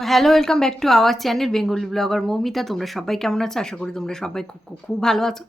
Hello welcome back to our channel Bengali blogger Moumita তোমরা সবাই কেমন আছো? আশা করি তোমরা সবাই খুব খুব ভালো আছো।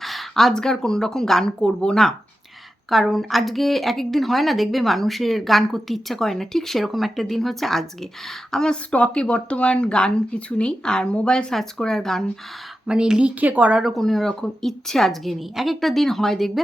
আজকার কোনো রকম গান করব না। কারণ আজকে এক এক দিন হয় না, দেখবে মানুষের গান করতে ইচ্ছা করে না। ঠিক সেরকম একটা দিন হচ্ছে আজকে। আমার স্টকে বর্তমান গান কিছু নেই, আর মোবাইল সার্চ করার গান মানে লিখে করারও কোনো রকম ইচ্ছে আজকে নেই। এক একটা দিন হয়, দেখবে।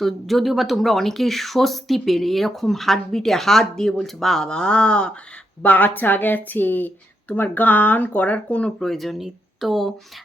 তো যদিও বা তোমরা অনেকেই স্বস্তি পেলে, এরকম হাত বিটে হাত দিয়ে বলছে, বাবা, বাঁচা গেছে, তোমার গান করার কোনো প্রয়োজন নেই। তো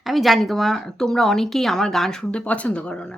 আমি জানি তোমার তোমরা অনেকেই আমার গান শুনতে পছন্দ করো না।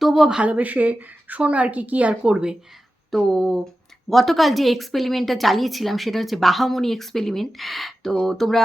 তবুও ভালোবেসে শোনো আর কি, কী আর করবে? তো গতকাল যে এক্সপেরিমেন্টটা চালিয়েছিলাম সেটা হচ্ছে বাহামণি এক্সপেরিমেন্ট তো তোমরা,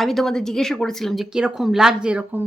আমি তোমাদের জিজ্ঞাসা করেছিলাম যে কীরকম লাগছে এরকম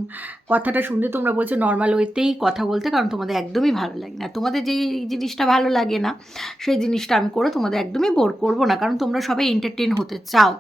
কথাটা শুনতে। তোমরা বলছো নর্মাল ওয়েতেই কথা বলতে, কারণ তোমাদের একদমই ভালো লাগে না। তোমাদের যেই জিনিসটা ভালো লাগে না, সেই জিনিসটা আমি করে তোমাদের একদমই বোর করব না, কারণ তোমরা সবাই এন্টারটেন হতে চাও।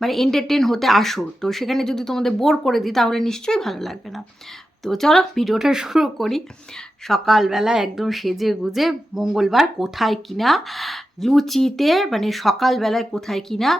মানে এন্টারটেন হতে আসো, তো সেখানে যদি তোমাদের বোর করে দিই, তাহলে নিশ্চয়ই ভালো লাগবে না। তো চলো ভিডিওটা শুরু করি। সকালবেলা একদম সেজে গুজে মঙ্গলবার কোথায় কিনা, লুচিতে মানে সকালবেলায় কোথায় কিনা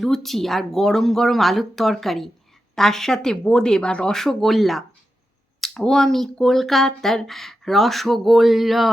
লুচি আর গরম গরম আলুর তরকারি, তার সাথে বোঁদে বা রসগোল্লা। ও আমি কলকাতার রসগোল্লা,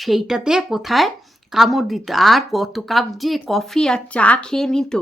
সেইটাতে কোথায় কামড় দিত। আর কত কাপ যে কফি আর চা খেয়ে নিত।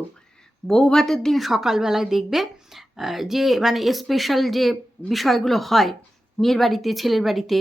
বউ ভাতের দিন সকালবেলায় দেখবে যে মানে স্পেশাল যে বিষয়গুলো হয় মেয়ের বাড়িতে, ছেলের বাড়িতে,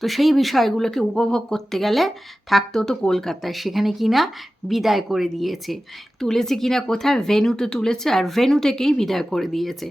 তো সেই বিষয়গুলোকে উপভোগ করতে গেলে থাকতে হতো কলকাতায়। সেখানে কিনা বিদায় করে দিয়েছে। তুলেছে কিনা কোথায়? ভেনুতে তুলেছে আর ভেনু থেকেই বিদায় করে দিয়েছে।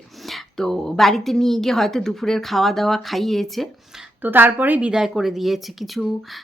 তো বাড়িতে নিয়ে গিয়ে হয়তো দুপুরের খাওয়া দাওয়া খাইয়েছে। তো তারপরেই বিদায় করে দিয়েছে। কিছু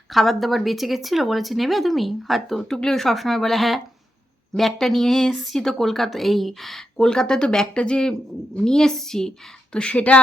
খাবার দাবার বেঁচে গেছিল বলেছে, নেবে তুমি? হয়তো টুকলি সবসময় বলে হ্যাঁ। ব্যাগটা নিয়ে এসেছি তো কলকাতা, এই কলকাতায় তো ব্যাগটা যে নিয়ে এসেছি, তো সেটা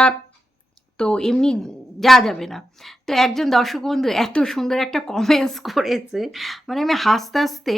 তো এমনি যা যাবে না। তো একজন দর্শক বন্ধু এত সুন্দর একটা কমেন্টস করেছে মানে আমি হাসতে হাসতে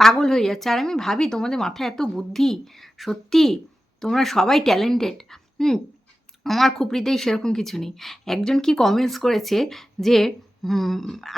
পাগল হয়ে যাচ্ছে। আর আমি ভাবি, তোমাদের মাথায় এত বুদ্ধি? সত্যি? তোমরা সবাই ট্যালেন্টেড হুম, আমার খুপড়িতেই সেরকম কিছু নেই। একজন কি কমেন্টস করেছে যে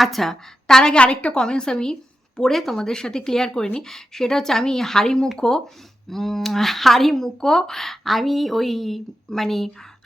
আচ্ছা তার আগে আরেকটা কমেন্টস আমি পড়ে তোমাদের সাথে ক্লিয়ার করে নিই। সেটা হচ্ছে আমি হাড়িমুখো হাড়িমুখো, আমি ওই মানে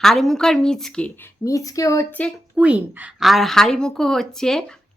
হাড়িমুখ আর মিচকে মিচকে হচ্ছে কুইন আর হাড়িমুখো হচ্ছে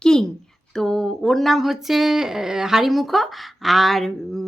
কিং তো ওর নাম হচ্ছে হাড়িমুখো আর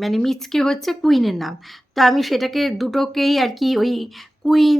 মানে মিচকে হচ্ছে কুইনের নাম। তো আমি সেটাকে দুটোকেই আর কি ওই কুইন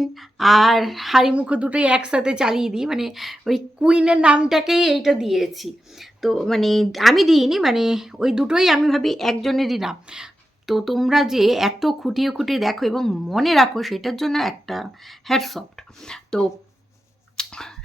আর হাড়িমুখো দুটোই একসাথে চালিয়ে দিই। মানে ওই কুইনের নামটাকেই এইটা দিয়েছি। তো মানে আমি দিইনি মানে ওই দুটোই আমি ভাবি একজনেরই নাম। তো তোমরা যে এত খুঁটিয়ে খুঁটিয়ে দেখো এবং মনে রাখো সেটার জন্য একটা হ্যাডসফট তো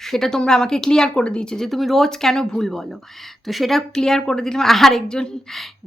সেটা তোমরা আমাকে ক্লিয়ার করে দিয়েছ যে তুমি রোজ কেন ভুল বলো। তো সেটা ক্লিয়ার করে দিলাম। আর একজন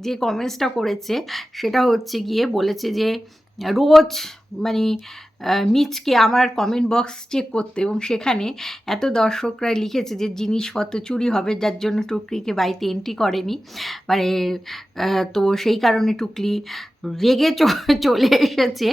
যে কমেন্টসটা করেছে সেটা হচ্ছে গিয়ে বলেছে যে রোজ মানে মিচকে আমার কমেন্ট বক্স চেক করতে এবং সেখানে এত দর্শকরা লিখেছে যে জিনিসপত্র চুরি হবে, যার জন্য টুকরিকে বাড়িতে এন্ট্রি করেনি। মানে তো সেই কারণে টুকলি রেগে চলে এসেছে।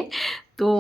তো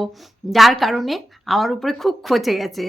যার কারণে আমার উপরে খুব খচে গেছে।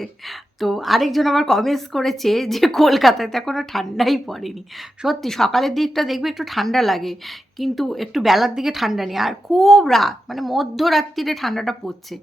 তো আরেকজন আবার কমেন্টস করেছে যে, কলকাতায় কলকাতাতে এখনও ঠান্ডাই পড়েনি। সত্যি, সকালের দিকটা দেখবে একটু ঠান্ডা লাগে, কিন্তু একটু বেলার দিকে ঠান্ডা নেই। আর খুব রাত মানে মধ্যরাত্রিরে ঠান্ডাটা পড়ছে।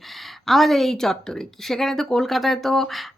আমাদের এই চত্বরে সেখানে তো কলকাতায় তো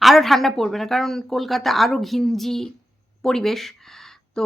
আরও ঠান্ডা পড়বে না, কারণ কলকাতা আরও ঘিঞ্জি পরিবেশ। তো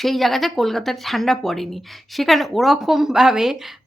সেই জায়গাতে কলকাতায় ঠান্ডা পড়েনি। সেখানে ওরকমভাবে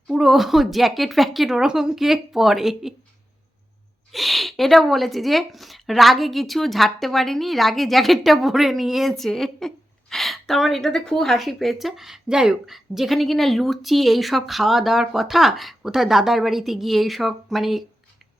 পুরো জ্যাকেট ফ্যাকেট ওরকম কে পরে? এটা বলেছে যে, রাগে কিছু ঝাড়তে পারেনি, রাগে জ্যাকেটটা পরে নিয়েছে। তো আমার এটাতে খুব হাসি পেয়েছে। যাই হোক, যেখানে কিনা লুচি এইসব খাওয়া দাওয়ার কথা, কোথায় দাদার বাড়িতে গিয়ে এইসব মানে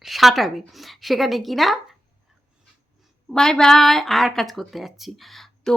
সাঁটাবে, সেখানে কিনা বাই বাই, আর কাজ করতে যাচ্ছি। তো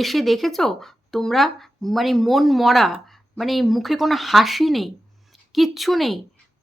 এসে দেখেছ, তোমরা মানে মন মরা মানে মুখে কোনো হাসি নেই। কিচ্ছু নেই।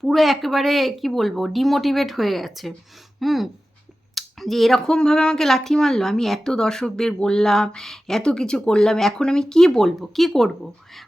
পুরো একেবারে, কি বলব ডিমোটিভেট হয়ে গেছে। হুম? যে এরকমভাবে আমাকে লাথি মারলো, আমি এত দর্শকদের বললাম, এত কিছু করলাম, এখন আমি কি বলব, কি করব।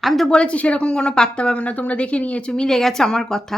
আমি তো বলেছি সেরকম কোনো পাত্তা পাবে না, তোমরা দেখে নিয়েছো, মিলে গেছে আমার কথা।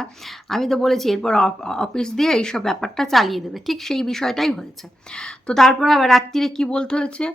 আমি তো বলেছি এরপর অফিস দিয়ে এইসব ব্যাপারটা চালিয়ে দেবে। ঠিক সেই বিষয়টাই হয়েছে। তো তারপর আবার রাত্রিরে কি বলতে হয়েছে?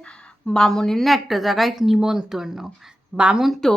বামনের না একটা জায়গায় নিমন্ত্রণ। বামুন তো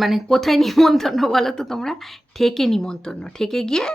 মানে কোথায় নিমন্ত্রণ বলো তো তোমরা? ঠেকে নিমন্ত্রণ। ঠেকে গিয়ে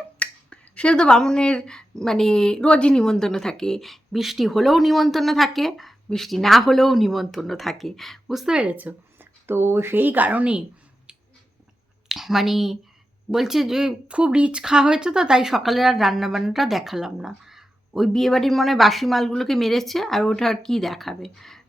সে তো বামুনের মানে রোজই নিমন্ত্রণ থাকে। বৃষ্টি হলেও নিমন্ত্রণ থাকে, বৃষ্টি না হলেও নিমন্ত্রণ থাকে। বুঝতে পেরেছ? তো সেই কারণেই মানে বলছে যে খুব রিচ খাওয়া হয়েছে তো, তাই সকালে আর রান্নাবান্নাটা দেখালাম না। ওই বিয়েবাড়ির মনে বাসি মালগুলোকে মেরেছে, আর ওটা আর কী দেখাবে?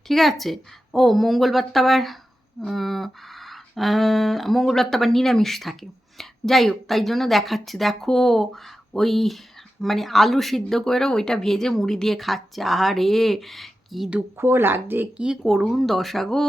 ঠিক আছে? ও, মঙ্গলবার তো আবার মঙ্গলবার তো আবার নিরামিষ থাকে। যাই হোক, তাই জন্য দেখাচ্ছে। দেখো, ওই মানে আলু সিদ্ধ করে ওইটা ভেজে মুড়ি দিয়ে খাচ্ছে। আহারে! কি দুঃখ লাগছে? কি করুণ দশা গো?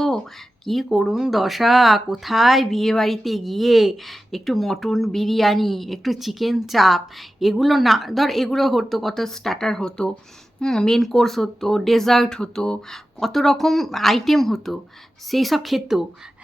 কি করুণ দশা? কোথায় বিয়ে বাড়িতে গিয়ে? একটু মটন বিরিয়ানি, একটু চিকেন চাপ, এগুলো না, ধর এগুলো হতো, কত স্টার্টার হতো মেন কোর্স হতো ডেজার্ট হতো, কত রকম আইটেম হতো, সেই সব খেত।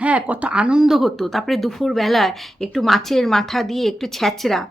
হ্যাঁ কত আনন্দ হতো। তারপরে দুপুরবেলায় একটু মাছের মাথা দিয়ে একটু ছ্যাঁচড়া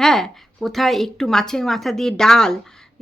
হ্যাঁ কোথায় একটু মাছের মাথা দিয়ে ডাল,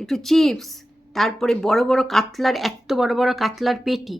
একটু চিপস তারপরে বড় বড় কাতলার এত বড় বড় কাতলার পেটি।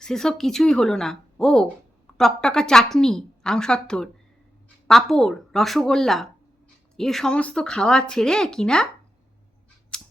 সেসব কিছুই হলো না। ও, টকটকা চাটনি আমসত্তর পাঁপড়, রসগোল্লা, এ সমস্ত খাওয়া ছেড়ে কিনা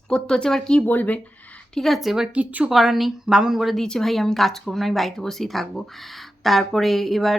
করতে হচ্ছে, এবার কী বলবে? ঠিক আছে, এবার কিচ্ছু করার নেই। বামন বলে দিয়েছে, ভাই, আমি কাজ করব না, আমি বাড়িতে বসেই থাকব। তারপরে এবার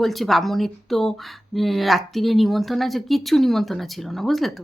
বলছে, বামুনের তো রাত্রিরে নিমন্ত্রণ আছে। কিচ্ছু নিমন্ত্রণ ছিল না, বুঝলে তো?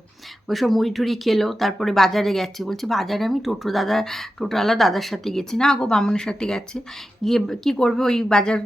ওইসব মুড়ি টুড়ি খেলো, তারপরে বাজারে গেছে। বলছে, বাজারে আমি টোটো দাদা, টোটোওয়ালা দাদার সাথে গেছি। না গো, বামুনের সাথে গেছে। গিয়ে কি করবে? ওই বাজার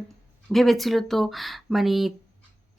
ভেবেছিল তো মানে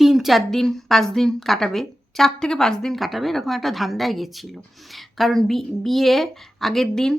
তিন চার দিন, পাঁচ দিন কাটাবে। চার থেকে পাঁচ দিন কাটাবে, এরকম একটা ধান্দায় গেছিল। কারণ বিয়ে আগের দিন,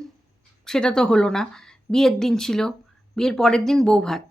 সেটা তো হলো না। বিয়ের দিন ছিল। বিয়ের পরের দিন বউ ভাত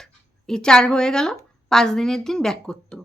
এই চার হয়ে গেল, পাঁচ দিনের দিন ব্যাক করতো।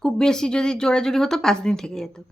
খুব বেশি যদি জোরাজুরি হতো, পাঁচ দিন থেকে যেত।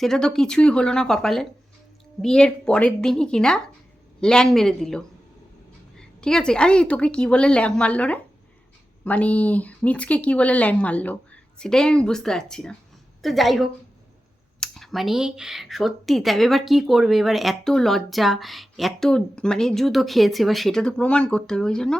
সেটা তো কিছুই হলো না কপালে। বিয়ের পরের দিনই কিনা ল্যাং মেরে দিল। ঠিক আছে? আরে, তোকে কি বলে ল্যাং মারলো রে? মানে মিচকে কি বলে ল্যাং মারলো? সেটাই আমি বুঝতে পারছি না। তো যাই হোক মানে সত্যি তবে এবার কী করবে? এবার এত লজ্জা, এত মানে জুতো খেয়েছে, এবার সেটা তো প্রমাণ করতে হবে। ওই জন্য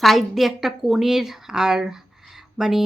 সাইড দিয়ে একটা কোণের আর মানে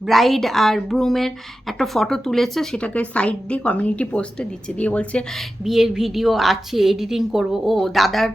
ব্রাইড আর ব্রুমের একটা ফটো তুলেছে, সেটাকে সাইড দিয়ে কমিউনিটি পোস্টে দিচ্ছে। দিয়ে বলছে, বিয়ের ভিডিও আছে এডিটিং করব। ও দাদার,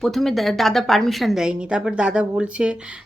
প্রথমে দাদা পারমিশন দেয়নি। তারপর দাদা বলছে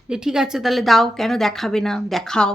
যে, ঠিক আছে, তাহলে দাও, কেন দেখাবে না? দেখাও।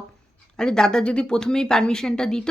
আরে দাদা যদি প্রথমেই পারমিশনটা দিত,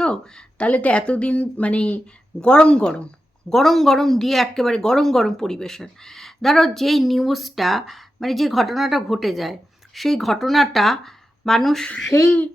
তাহলে তো এতদিন মানে গরম গরম গরম গরম দিয়ে একেবারে গরম গরম পরিবেশন। ধরো যেই নিউজটা মানে যে ঘটনাটা ঘটে যায়, সেই ঘটনাটা মানুষ সেই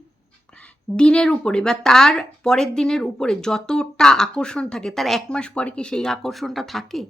দিনের উপরে বা তার পরের দিনের উপরে যতটা আকর্ষণ থাকে, তার এক মাস পরে কি সেই আকর্ষণটা থাকে?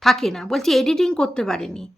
থাকে না। বলছি এডিটিং করতে পারেনি।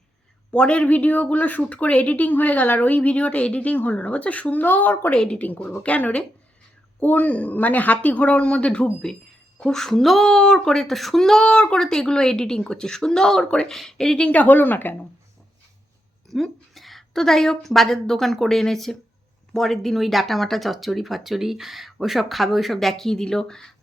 পরের ভিডিওগুলো শ্যুট করে এডিটিং হয়ে গেল আর ওই ভিডিওটা এডিটিং হলো না। বলছে, সুন্দর করে এডিটিং করব। কেন রে? কোন মানে হাতি ঘোড়ার মধ্যে ঢুকবে? খুব সুন্দর করে তো, সুন্দর করে তো এগুলো এডিটিং করছে, সুন্দর করে এডিটিংটা হলো না কেন? তো যাই হোক, বাজার দোকান করে এনেছে। পরের দিন ওই ডাটা মাটা চচ্চড়ি ফচ্চড়ি, ওইসব খাবে, ওইসব দেখিয়ে দিল।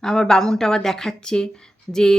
আবার বামুনটা আবার দেখাচ্ছে যে,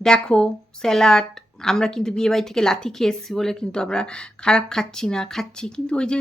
দেখো স্যালাড আমরা কিন্তু বিয়েবাড়ি থেকে লাথি খেয়ে এসেছি বলে কিন্তু আমরা খারাপ খাচ্ছি না, খাচ্ছি। কিন্তু ওই যে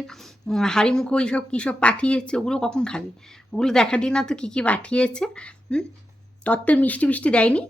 হাড়িমুখো ওই সব কী সব পাঠিয়েছে, ওগুলো কখন খাবি? ওগুলো দেখা দিই না তো কী কী পাঠিয়েছে তত্ত্বের মিষ্টি মিষ্টি দেয়নি?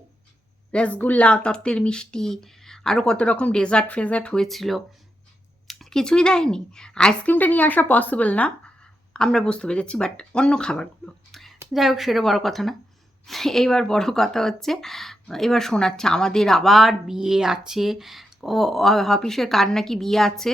রসগোল্লা, তত্ত্বের মিষ্টি আরও কত রকম ডেজার্ট ফেজার্ট হয়েছিল। কিছুই দেয়নি। আইসক্রিমটা নিয়ে আসা পসিবল না, আমরা বুঝতে পেরেছি বাট অন্য খাবারগুলো। যাই হোক, সেটা বড় কথা না। এইবার বড় কথা হচ্ছে, এবার শোনাচ্ছে, আমাদের আবার বিয়ে আছে। ও অফিসের কার নাকি বিয়ে আছে,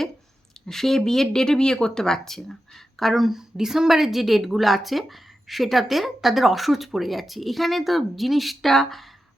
সে বিয়ের ডেটে বিয়ে করতে পারছে না। কারণ ডিসেম্বরের যে ডেটগুলো আছে, সেটাতে তাদের অসুচ পড়ে যাচ্ছে। এখানে তো জিনিসটা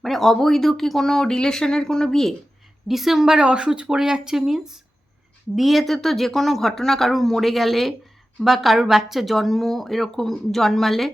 মানে অবৈধ কি কোনো রিলেশনের কোনো বিয়ে? ডিসেম্বরে অসুচ পড়ে যাচ্ছে মিন্স বিয়েতে তো যে কোনো ঘটনা কারোর মরে গেলে বা কারোর বাচ্চা জন্ম, এরকম জন্মালে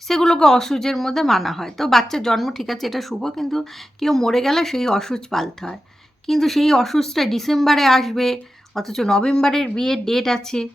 সেগুলোকে অসুচের মধ্যে মানা হয়। তো বাচ্চার জন্ম ঠিক আছে, এটা শুভ, কিন্তু কেউ মরে গেলে সেই অসুচ পালতে হয়। কিন্তু সেই অসুচটা ডিসেম্বরে আসবে, অথচ নভেম্বরের বিয়ের ডেট আছে,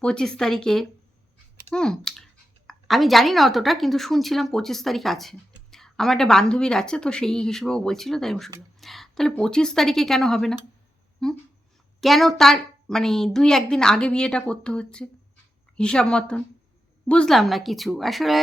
পঁচিশ তারিখে। হুম, আমি জানি না অতটা, কিন্তু শুনছিলাম পঁচিশ তারিখ আছে। আমার একটা বান্ধবীর আছে, তো সেই হিসেবেও বলছিল, তাই আমি শুনলাম। তাহলে পঁচিশ তারিখে কেন হবে না? হুম, কেন তার মানে দুই একদিন আগে বিয়েটা করতে হচ্ছে? হিসাব মতন। বুঝলাম না কিছু। আসলে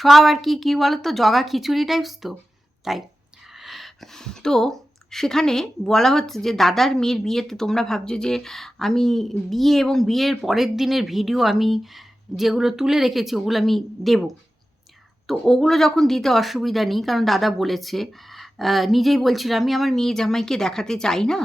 সব আর কি, কী বলো তো জগা খিচুড়ি টাইপস তো, তাই। তো সেখানে বলা হচ্ছে যে, দাদার মেয়ের বিয়েতে তোমরা ভাবছ যে, আমি বিয়ে এবং বিয়ের পরের দিনের ভিডিও আমি যেগুলো তুলে রেখেছি, ওগুলো আমি দেব। তো ওগুলো যখন দিতে অসুবিধা নেই, কারণ দাদা বলেছে নিজেই বলছিল আমি আমার মেয়ে জামাইকে দেখাতে চাই না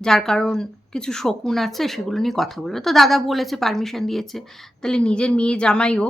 যার কারণ কিছু শকুন আছে সেগুলো নিয়ে কথা বলবে তো দাদা বলেছে পারমিশন দিয়েছে তাহলে নিজের মেয়ে জামাইও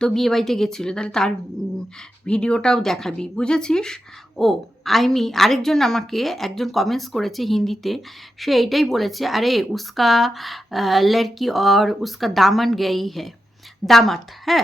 তো বিয়ে বাড়িতে গেছিলো তাহলে তার উম, ভিডিওটাও দেখাবি বুঝেছিস ও আইমি আরেকজন আমাকে একজন কমেন্টস করেছে হিন্দিতে সে এটাই বলেছে আরে উসকা আহ, লড়কি और उसका दामन गई है दामाद है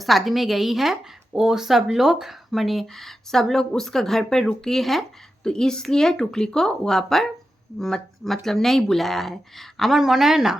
शादी में गई है वो सब लोग माने सब लोग उसका घर पर रुके हैं तो इसलिए टुकली को वहाँ पर मत, मतलब नहीं बुलाया है আমার মনে হয় না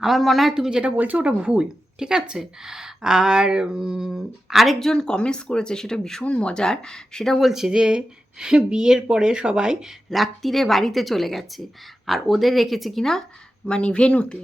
আমার মনে হয় তুমি যেটা বলছো ওটা ভুল ঠিক আছে আর উম, আরেকজন কমেন্টস করেছে সেটা ভীষণ মজার সেটা বলছে যে বিয়ের পরে সবাই রাত্রিরে বাড়িতে চলে গেছে আর ওদের রেখেছে কিনা মানে ভেনুতে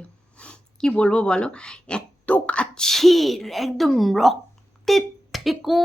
কি বলবো বলো এত কাছের একদম রক্তের থেকেও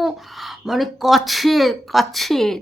মানে কাছে কাছের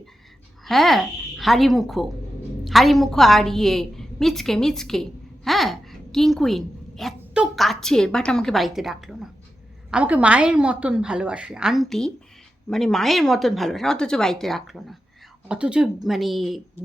হ্যাঁ হাড়িমুখো হাড়িমুখো আর ইয়ে মিচকে মিচকে হ্যাঁ কিং কুইন, এত কাছের বাট আমাকে বাড়িতে ডাকলো না। আমাকে মায়ের মতন ভালোবাসে, আন্টি মানে মায়ের মতন ভালোবাসে, অথচ বাড়িতে রাখল না। অথচ মানে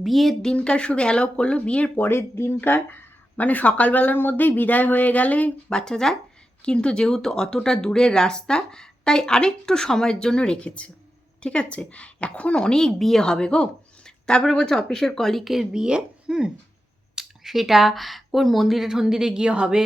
বিয়ের দিনকার শুধু অ্যালাউ করল, বিয়ের পরের দিনকার মানে সকালবেলার মধ্যেই বিদায় হয়ে গেলে বাচ্চা যায়, কিন্তু যেহেতু অতটা দূরের রাস্তা তাই আরেকটু সময়ের জন্য রেখেছে, ঠিক আছে? এখন অনেক বিয়ে হবে গো। তারপরে বলছে অফিসের কলিকের বিয়ে, হুম, সেটা কোন মন্দিরে ঠন্দিরে গিয়ে হবে।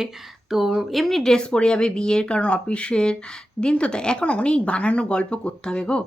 তো এমনি ড্রেস পরে যাবে বিয়ের, কারণ অফিসের দিন তো, তাই এখন অনেক বানানো গল্প করতে হবে গো।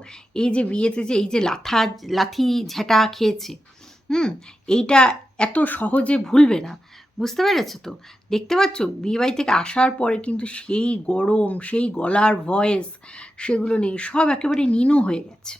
এই যে বিয়েতে যে, এই যে লাথা, লাথি, ঝেঁটা খেয়েছে, হুম, এইটা এত সহজে ভুলবে না। বুঝতে পেরেছ তো? দেখতে পাচ্ছ, বিয়েবাড়ি থেকে আসার পরে কিন্তু সেই গরম, সেই গলার ভয়েস সেগুলো নেই, সব একেবারে নিনু হয়ে গেছে।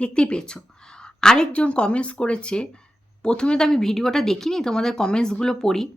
দেখতেই পেয়েছ। আরেকজন কমেন্টস করেছে, প্রথমে তো আমি ভিডিওটা দেখিনি, তোমাদের কমেন্টসগুলো পড়ি।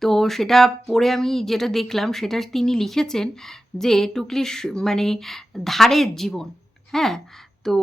তো সেটা পড়ে আমি যেটা দেখলাম, সেটা তিনি লিখেছেন যে, টুকলির মানে ধারের জীবন। হ্যাঁ? তো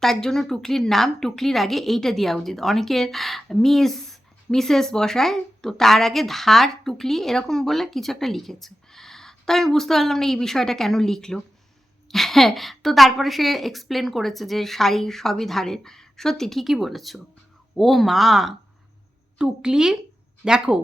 তার জন্য টুকলির নাম, টুকলির আগে এইটা দেওয়া উচিত অনেকের মিস মিসেস বসায় তো তার আগে ধার, টুকলি এরকম বলে কিছু একটা লিখেছে। তো আমি বুঝতে পারলাম না এই বিষয়টা কেন লিখলো। তো তারপরে সে এক্সপ্লেন করেছে যে শাড়ি সবই ধারের। সত্যি ঠিকই বলেছ। ও মা, টুকলি দেখো,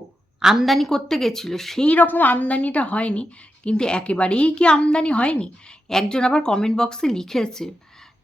আমদানি করতে গেছিল, সেই রকম আমদানিটা হয়নি, কিন্তু একেবারেই কি আমদানি হয়নি? একজন আবার কমেন্ট বক্সে লিখেছে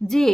যে,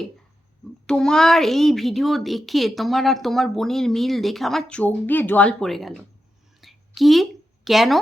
তোমার এই ভিডিও দেখে তোমার আর তোমার বোনের মিল দেখে আমার চোখ দিয়ে জল পড়ে গেল। কি, কেন?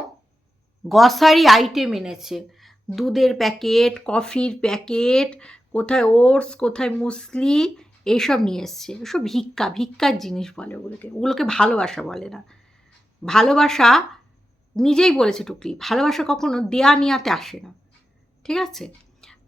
গ্রসারি আইটেম এনেছে। দুধের প্যাকেট, কফির প্যাকেট, কোথায় ওটস, কোথায় মুসলি, এইসব নিয়ে এসছে। এসব ভিক্ষা, ভিক্ষার জিনিস বলে ওগুলোকে। ওগুলোকে ভালোবাসা বলে না। ভালোবাসা নিজেই বলেছে টুকলি। ভালোবাসা কখনো দেয়া নেওয়াতে আসে না। ঠিক আছে?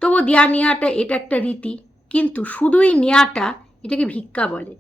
তবু দেয়া নেওয়াটা এটা একটা রীতি। কিন্তু শুধুই নেয়াটা এটাকে ভিক্ষা বলে।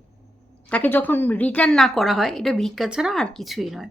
তাকে যখন রিটার্ন না করা হয়, এটা ভিক্ষা ছাড়া আর কিছুই নয়।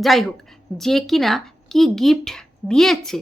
যাই হোক, যে কিনা কি গিফট দিয়েছে,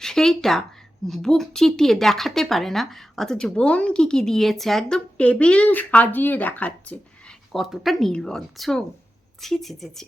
সেইটা বুক চিতিয়ে দেখাতে পারে না, অথচ বোন কী কী দিয়েছে, একদম টেবিল সাজিয়ে দেখাচ্ছে। কতটা নির্লজ্জ। ছি ছি ছি ছি।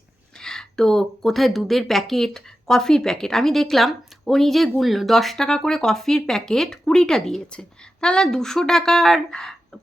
তো কোথায় দুধের প্যাকেট কফির প্যাকেট আমি দেখলাম, ও নিজে গুনলো, দশ টাকা করে কফির প্যাকেট কুড়িটা দিয়েছে। তাহলে দুশো টাকার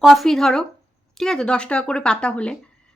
কফি ধরো ঠিক আছে, দশ টাকা করে পাতা হলে।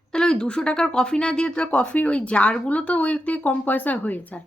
তাহলে ওই দুশো টাকার কফি না দিয়ে তো কফির ওই জারগুলো তো ওই থেকে কম পয়সায় হয়ে যায়।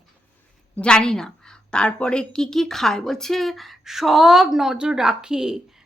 জানি না। তারপরে কি কি খায়? বলছে, সব নজর রাখে।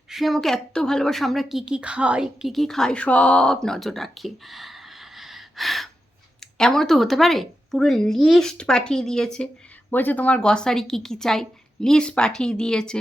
সে আমাকে এত ভালোবাসে, আমরা কি কি খাই, কি কি খাই, সব নজর রাখে। এমনও তো হতে পারে? পুরো লিস্ট পাঠিয়ে দিয়েছে। বলছে, তোমার গ্রসারি কী কী চাই? লিস্ট পাঠিয়ে দিয়েছে।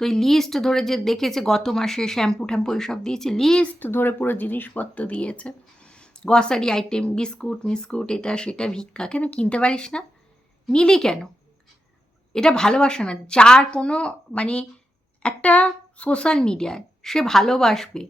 তো এই লিস্ট ধরে যে দেখেছে, গত মাসে শ্যাম্পু ট্যাম্পু এইসব দিয়েছে লিস্ট ধরে পুরো জিনিসপত্র দিয়েছে। গ্রসারি আইটেম বিস্কুট, মিস্কুট, এটা, সেটা, ভিক্ষা, কেন কিনতে পারিস না? নিলি কেন? এটা ভালোবাসা না, যার কোনো মানে একটা সোশ্যাল মিডিয়ায় সে ভালোবাসবে,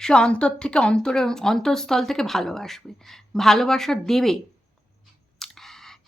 সে অন্তর থেকে অন্তরে, অন্তঃস্থল থেকে ভালোবাসবে, ভালোবাসা দেবে।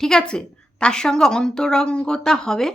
ঠিক আছে? তার সঙ্গে অন্তরঙ্গতা হবে,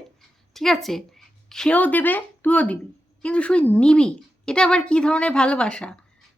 ঠিক আছে? খেয়েও দেবে তুইও দিবি, কিন্তু শুধু নিবি। এটা আবার কী ধরনের ভালোবাসা?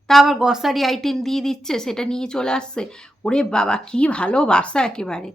তা আবার গ্রসারি আইটেম দিয়ে দিচ্ছে, সেটা নিয়ে চলে আসছে। ওরে বাবা, কী ভালোবাসা একেবারে।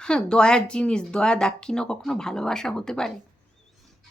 হ্যাঁ দয়ার জিনিস, দয়া দাক্ষিণ্য কখনো ভালোবাসা হতে পারে?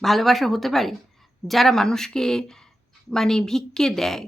ভালোবাসা হতে পারে? যারা মানুষকে মানে ভিক্ষে দেয়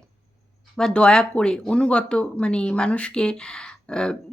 বা দয়া করে, অনুগত মানে মানুষকে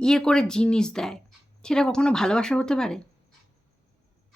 ইয়ে করে জিনিস দেয়, সেটা কখনো ভালোবাসা হতে পারে?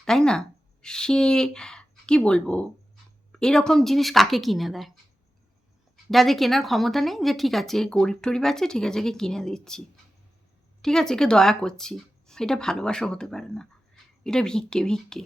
তাই না? সে, কি বলব? এরকম জিনিস কাকে কিনে দেয়? যাদের কেনার ক্ষমতা নেই যে ঠিক আছে, গরিব টরিব আছে, ঠিক আছে, একে কিনে দিচ্ছি। ঠিক আছে, একে দয়া করছি। এটা ভালোবাসা হতে পারে না। এটা ভিক্ষে ভিক্ষে।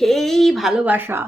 এই ভালোবাসা,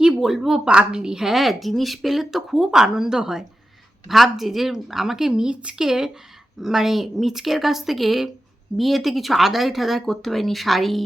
কি বলব পাগলি? হ্যাঁ জিনিস পেলে তো খুব আনন্দ হয়। ভাবছে যে আমাকে মিচকে মানে মিচকের কাছ থেকে বিয়েতে কিছু আদায় ঠাদায় করতে পারিনি, শাড়ি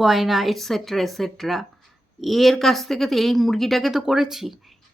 গয়না এটসেট্রা এটসেট্রা এর কাছ থেকে তো এই মুরগিটাকে তো করেছি।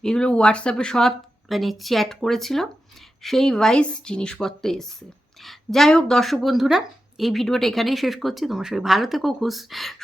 এগুলো হোয়াটসঅ্যাপে সব মানে চ্যাট করেছিল। সেই ওয়াইজ জিনিসপত্র এসছে। যাই হোক দর্শক বন্ধুরা, এই ভিডিওটা এখানেই শেষ করছি। তোমার সবাই ভালো থেকো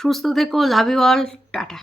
সুস্থ থেকো লাভ ইউ অল টাটা।